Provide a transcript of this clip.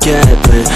get lit